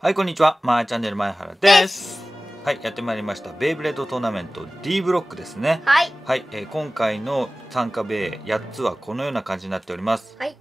はい、こんにちは。マーチャンネル前原です。はい、やってまいりました。ベイブレードトーナメント D ブロックですね。はいはい、えー今回の参加米8つはこのような感じになっております。はい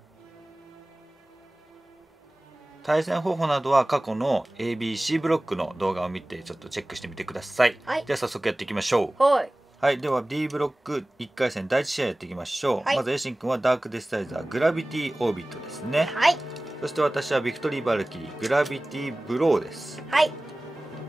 対戦方法などは過去の ABC ブロックの動画を見てちょっとチェックしてみてください。はいでは早速やっていきましょう。はいはい、では D ブロック1回戦第1試合やっていきましょう。はいまず A シン君はダークデスタイザーグラビティオービットですね。はいそして私はビクトリーバルキリーグラビティブローです。はい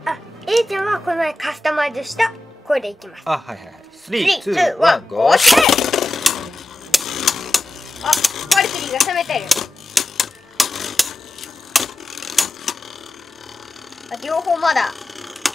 あ A ちゃんはこの前カスタマイズしたこれでいきますあ、はいはいはい。3 3、2 2、1 1、ゴーシュあバルキリーが攻めてるあ両方まだ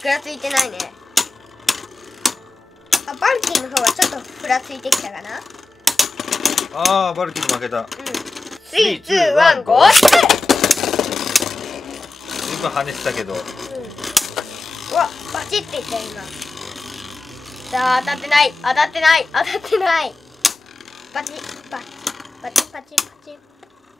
ふらついてないねあバルキリーの方がちょっとふらついてきたかなあー、バルキリー負けた。うん3 2 1ゴーシ十分跳ねてたけど。うわバチっていったよ今。さあ当たってない。当たってない。当たってない。バチバチバチバチバチ。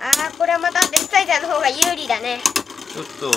あーこれはまたデスサイザーの方が有利だね。ちょっと、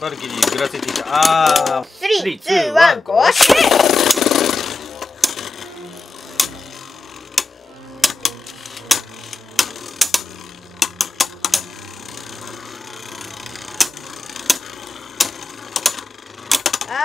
バルキリーぐらついてきた。あー、3 2 1ゴー。シあ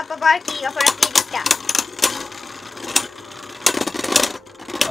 ーバルキリーがふらついてきた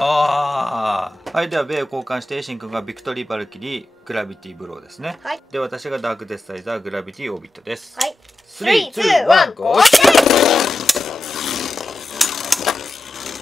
あー。はい、では、ベイを交換して、シン君がビクトリーバルキリーグラビティブローですね。はいで、私がダークデスサイザーグラビティオービットです。はい3 3 2 2 1 1ゴーゴー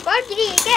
バルキリー行け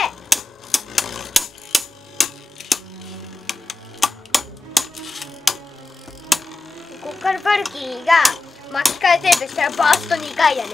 こっからバルキリーが巻き返せるとしたらバースト2回だね。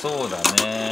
そうだね。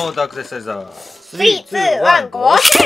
おー、ダークデスサイザー。3 2 1ゴーシ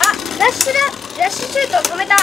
あラッシュだ。ラッシュシュートを止めた。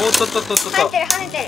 おっとっとっとっと跳ねてる跳ねてる。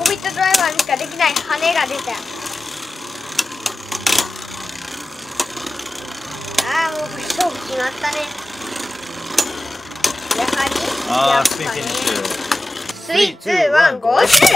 オービットドライバーにしかできない跳ね方だ。ああもう勝負決まったね。やはりあー、スピンフィニッシュ。ね3 2 1ゴーシュ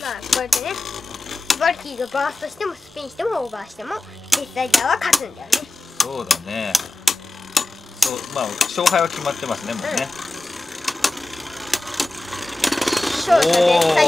まあこうやってねバルキリーがバーストしてもスピンしてもオーバーしてもデスサイザーは勝つんだよねそうだね。そう、まあ、勝敗は決まってますね、もうね。勝者デスサイダーおー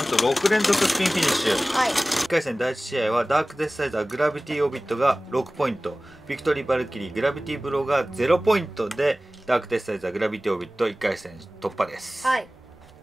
なんと6連続スピンフィニッシュ。はい。1回戦第1試合はダークデスサイザーグラビティオービットが6ポイント。ビクトリーバルキリーグラビティブローが0ポイントでダークデスサイザーグラビティオービット1回戦突破です、はい。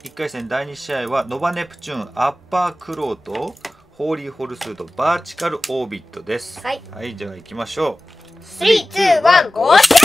1回戦第2試合はノバネプチューンアッパークローとホーリーホルスードバーチカルオービットです。はい。はい、では行きましょう。3 2 1ゴーシュ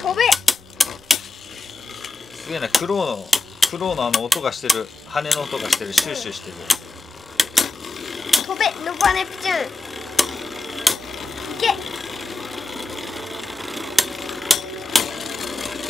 飛べ。すげえなクローのクローのあの音がしてる羽の音がしてるシューシューしてる。飛べノバネプチューンいけ。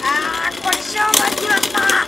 あーこれ勝負は決まっ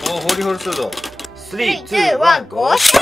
た。おーホーリーホルスード3 2 1ゴーシュ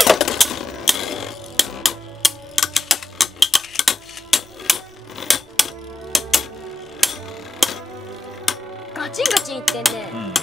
ガチンガチンいってんね、うん。さ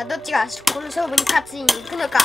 あどっちがこの勝負に勝ちに行くのか。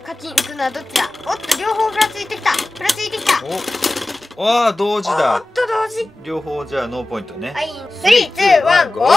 勝ちに行くのはどっちだ？おっと両方ふらついてきた。ふらついてきた。おわあ同時おだっと同時。両方じゃあノーポイントね、はい。3 2 1 go。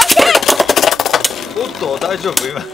おっと大丈夫？今す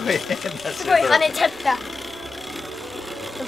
ごい変なすごい跳ねちゃった。やっ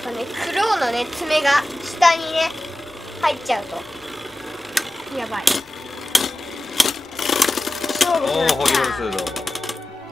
ぱねクローのね爪が下にね入っちゃうと。やばい。勝負おおホリホルスード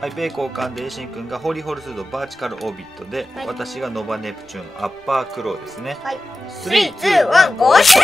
はいベイ交換でエイシン君がホリホルスードバーチカルオービットで、はい。私がノバネプチューンアッパークローですねはい3 2 1ゴーシュ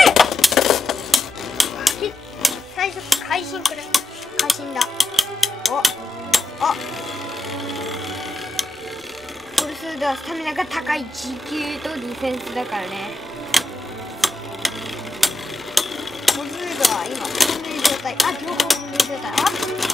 最初会心くらい会心だ。おあホルスードはスタミナが高い持久とディフェンスだからね。ホルスードは今分類状態。あ両方分類状態。あ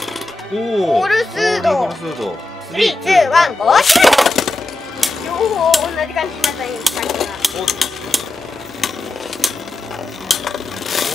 おおホルスード。ホルスード。3 2 1ゴーシュ両方同じ感じになったよさっきが。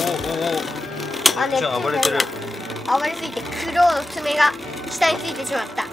おおおあねちゃん暴れてる。暴れすぎて黒の爪が下についてしまった。な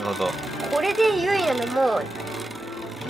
るほど。これで優位なのもう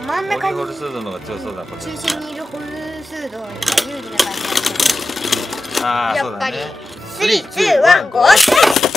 真ん中にホルスードの方が強そうだこと中心にいるホルスードが有利な感じああやっぱり。そうだね。スリーツーワンゴーここでネプチュ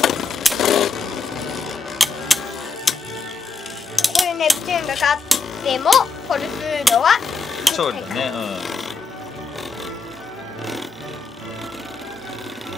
ーンが勝ってもホルスードは勝利だね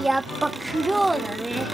やっぱクローだね。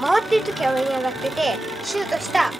回ってる時は上に上がっててシュートした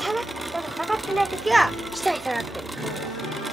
下が下がってない時は下に下がってる。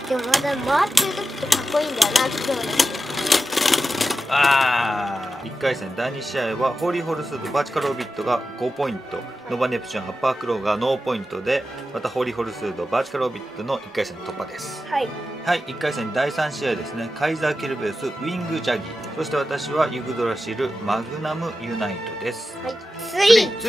でもまだ回ってる時ってかっこいいんだよなクローだうんああ1回戦第2試合はホーリーホルスードバーチカルオビットが5ポイントノバネプチューンアッパークローがノーポイントでまたホーリーホルスードバーチカルオビットの1回戦突破です。はい。はい1回戦第3試合ですね。カイザーケルベウスウィングジャギー。そして私はユグドラシルマグナムユナイトです。はい。 three two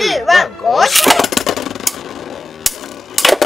one go シュ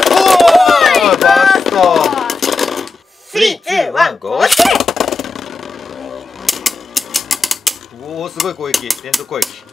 おーバースト。 three two one go シュおおすごい攻撃連続攻撃。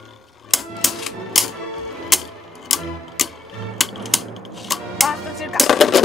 バーストするか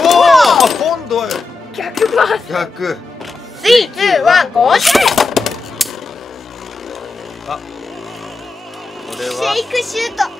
おおあ今度は逆バース。ト逆。スリーツーワンゴーシュあこれシェはイクシュート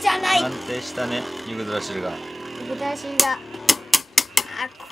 じゃない。安定したねユグドラシルが。私が。あ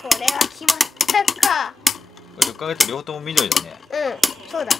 これは決まったか。これよく考両方とも緑だね。うんそうだ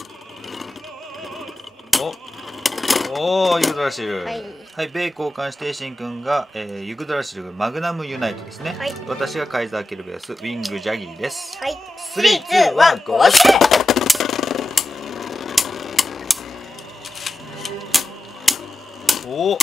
おおーユグドラシル。はい。はい、米交換してシン君が、えーユグドラシルマグナムユナイトですね、はい。私がカイザーケルベウスウィングジャギーです。はい。スリーツーワンゴーシお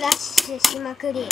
ラッシュしまくり。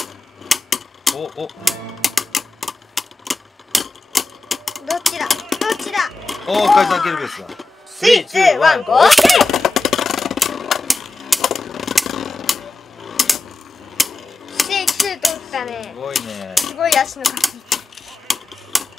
おおどっちだ？どっちだ？おおカイザーケルベウスだ。スリーツーワンゴーシュシェイクシュート打ったね。すごいね。すごい足の感じ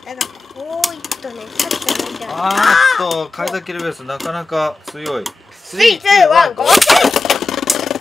だからこういくとねさっきから見たらあーっとカイザーケルベウスなかなか強い。スリーツーワンゴー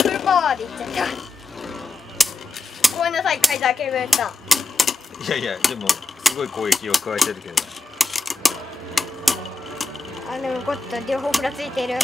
フルパワーでいっちゃったごめんなさいカイザーケルベルさん。いやいやでもすごい攻撃を加えてるけどね。あでもゴッド両方ふらついてる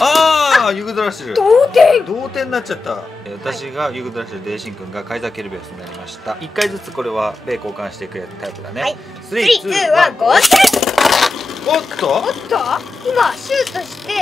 ああユグドラシル同点。同点になっちゃった。えー私がユグドラシルでシン君がカイザーケルベウスになりました。1回ずつこれは米交換していくタイプだね、はい。ススリーツーワンゴー。シュおっと？おっと？今シュートして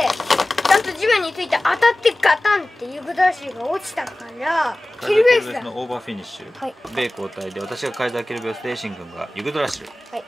ちゃんと地面について当たってガタンっていうグダシが落ちたからケルベースだ。のオーバーフィニッシュ、はい。米交代で私がカイザーケルベウスでシン君がユグドラシルはい。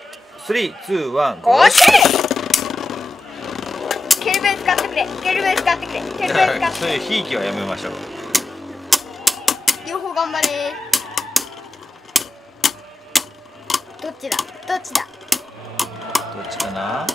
321ゴー。シュケルベース買ってくれ。ケルベース買ってくれ。ケルベース買ってそういうひいきはやめましょう。両方頑張れ。どっちだ？どっちだ？どっちかな？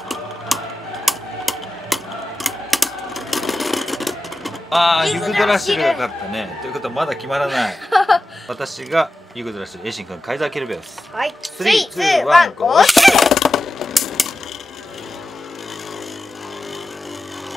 あーユユググドラシルルが勝ったね。ということはまだ決まらない。私がユグドラシルエイシン君カイザーケルベウスはい。スリーツーワンワンゴー。シュ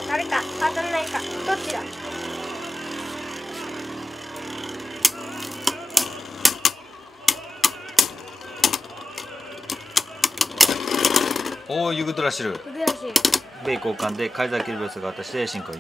当たるか当たらないか。どっちだ？おおユグドラシル。米交換でカイザーケルベウスがユ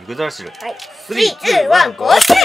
グドラシル。はい。スリーツーワンゴーシュ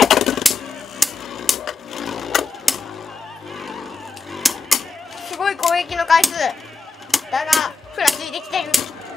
すごい攻撃の回数。だがふらついてきてる。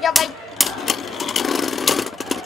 やばい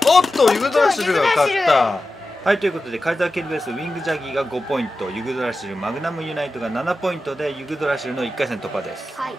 おっとユグドラシルが勝った。はいということでカイザーケルベウスウィングジャギーが5ポイント。ユグドラシルマグナムユナイトが7ポイントでユグドラシルの1回戦突破です。はい。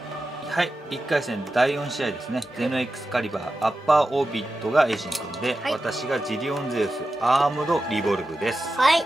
はい1回戦第4試合ですね。ゼノエクスカリバーアッパーオービットがエイシン君で、はい。私がジリオンゼウスアームドリボルブです。はい。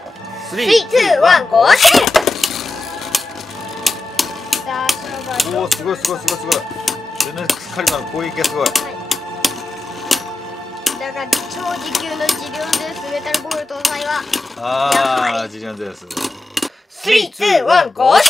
3 3、2、1、go シュおおすごいすごいすごいすごい。ゼノエクスカリバーの攻撃がすごいだが超持久のジリオンゼウスメタルボール搭載は。ああジリオンゼウス3、2、1、go シュ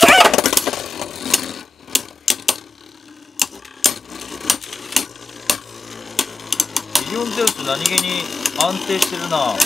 ジオンゼウス何気に安定してるなうんこ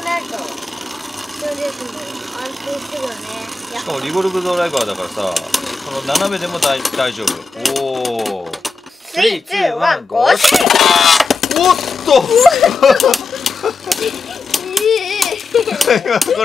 うなるとそうです。も安定す。るよねやしかもリボルブドライバーだからさこの斜めでも大大丈夫おおスリーツーワンゴーシおっと。こ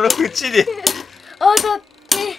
の縁で。あだって。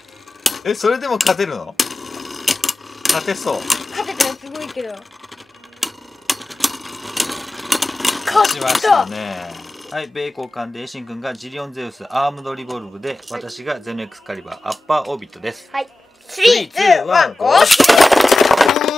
えそれでも勝てるの？勝てそう。勝てたらすごいけど。しましたね。はい米交換でシン君がジリオンゼウスアームドリボルブで私がゼノエクスカリバーアッパーオービットです。はい。スリーツーワンゴー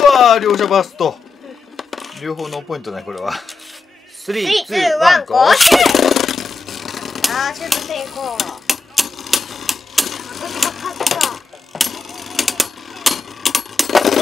わー両者バースト。両方ノーポイントねこれは。ススリーツリーツーーワンワンゴー。シあーシュート成功。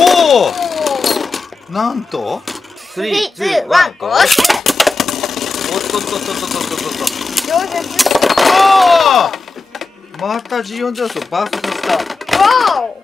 おおたなんと？ススリーツーワンゴー。シおっとっとっとっとっとっとっと両者すあーまたジオンゼウスをバーストさせお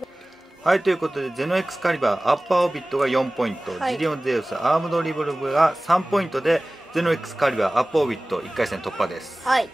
はいということでゼノエクスカリバーアッパーオービットが4ポイント、はい。ジリオンゼウスアームドリボルブが3ポイントでゼノエクスカリバーアッパーオービット1回戦突破です。はい。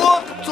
おっと